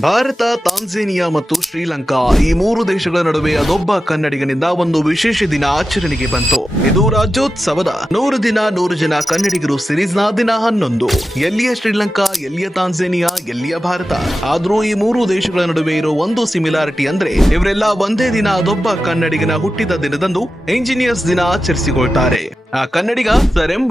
ಭಾರತ, ತಾಂಜೇನಿಯಾ ಮತ್ತು ಶ್ರೀಲಂಕಾ ಈ ಮೂರು ದೇಶಗಳ ನಡುವೆ ಅದೊಬ್ಬ ಕನ್ನಡಿಗನಿಂದ ಒಂದು ವಿಶೇಷ ದಿನ ಆಚರಣೆಗೆ ಬಂತು. ಇದು ರಾಜ್ಯೋತ್ಸವದ ನೂರು ದಿನ, ನೂರು ಜನ ಕನ್ನಡಿಗರು ಸಿರೀಸ್ನ ದಿನ ಹನ್ನೊಂದು. ಎಲ್ಲಿಯ ಶ್ರೀಲಂಕಾ, ಎಲ್ಲಿಯ ತಾಂಜೇನಿಯಾ, ಎಲ್ಲಿಯ ಭಾರತ? ಆದ್ರೂ ಈ ಮೂರು ದೇಶಗಳ ನಡುವೆ ಇರೋ ಒಂದು ಸಿಮಿಲಾರಿಟಿ ಅಂದ್ರೆ ಇವರೆಲ್ಲ ಒಂದೇ ದಿನ ಅದೊಬ್ಬ ಕನ್ನಡಿಗನ ಹುಟ್ಟಿದ ದಿನದಂದು ಇಂಜಿನಿಯರ್ಸ್ ದಿನ ಆಚರಿಸಿಕೊಳ್ತಾರೆ. ಆ ಕನ್ನಡಿಗ ಸರ್ ಎಂ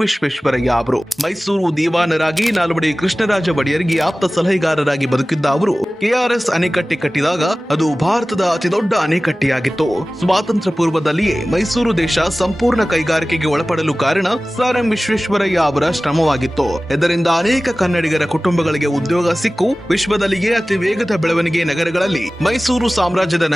ವಿಶ್ವೇಶ್ವರಯ್ಯ ಅವರು. ಮೈಸೂರು ದಿವಾನರಾಗಿ ನಾಲ್ವಡಿ ಕೃಷ್ಣರಾಜ ಒಡೆಯರಿಗೆ ಆಪ್ತ ಸಲಹೆಗಾರರಾಗಿ ಬದುಕಿದ್ದ ಅವರು ಕೆಆರ್ಎಸ್ ಅಣೆಕಟ್ಟೆ ಕಟ್ಟಿದಾಗ ಅದು ಭಾರತದ ಅತಿದೊಡ್ಡ ಅಣೆಕಟ್ಟೆಯಾಗಿತ್ತು. ಸ್ವಾತಂತ್ರ್ಯ ಪೂರ್ವದಲ್ಲಿಯೇ ಮೈಸೂರು ದೇಶ ಸಂಪೂರ್ಣ ಕೈಗಾರಿಕೆಗೆ ಒಳಪಡಲು ಕಾರಣ ಸರ್ ಎಂ ವಿಶ್ವೇಶ್ವರಯ್ಯ ಅವರ ಶ್ರಮವಾಗಿತ್ತು. ಇದರಿಂದ ಅನೇಕ ಕನ್ನಡಿಗರ ಕುಟುಂಬಗಳಿಗೆ ಉದ್ಯೋಗ ಸಿಕ್ಕು. ವಿಶ್ವದಲ್ಲಿಯೇ ಅತಿ ವೇಗದ ಬೆಳವಣಿಗೆ ನಗರಗಳಲ್ಲಿ ಮೈಸೂರು ಸಾಮ್ರಾಜ್ಯದ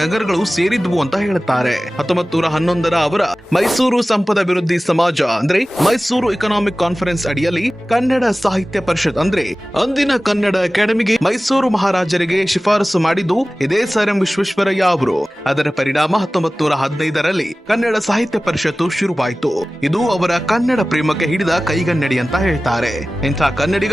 ನಗರಗಳು ಸೇರಿದ್ವು ಅಂತ ಹೇಳುತ್ತಾರೆ. ಹತ್ತೊಂಬತ್ತು ನೂರ ಹನ್ನೊಂದರ ಅವರ ಮೈಸೂರು ಸಂಪದ ಅಭಿವೃದ್ಧಿ ಸಮಾಜ ಅಂದ್ರೆ ಮೈಸೂರು ಇಕನಾಮಿಕ್ ಕಾನ್ಫರೆನ್ಸ್ ಅಡಿಯಲ್ಲಿ ಕನ್ನಡ ಸಾಹಿತ್ಯ ಪರಿಷತ್ ಅಂದ್ರೆ ಅಂದಿನ ಕನ್ನಡ ಅಕಾಡೆಮಿಗೆ ಮೈಸೂರು ಮಹಾರಾಜರಿಗೆ ಶಿಫಾರಸು ಮಾಡಿದ್ದು ಇದೇ ಸರ್ ಎಂ ವಿಶ್ವೇಶ್ವರಯ್ಯ ಅವರು. ಅದರ ಪರಿಣಾಮ ಹತ್ತೊಂಬತ್ತು ನೂರ ಹದಿನೈದರಲ್ಲಿ ಕನ್ನಡ ಸಾಹಿತ್ಯ ಪರಿಷತ್ತು ಶುರುವಾಯಿತು. ಇದು ಅವರ ಕನ್ನಡ ಪ್ರೇಮಕ್ಕೆ ಹಿಡಿದ ಕೈಗನ್ನಡಿ ಅಂತ ಹೇಳ್ತಾರೆ. ಇಂಥ ಕನ್ನಡಿಗ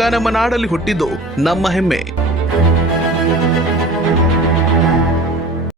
ನಮ್ಮ ನಾಡಲ್ಲಿ ಹುಟ್ಟಿದ್ದು ನಮ್ಮ ಹೆಮ್ಮೆ.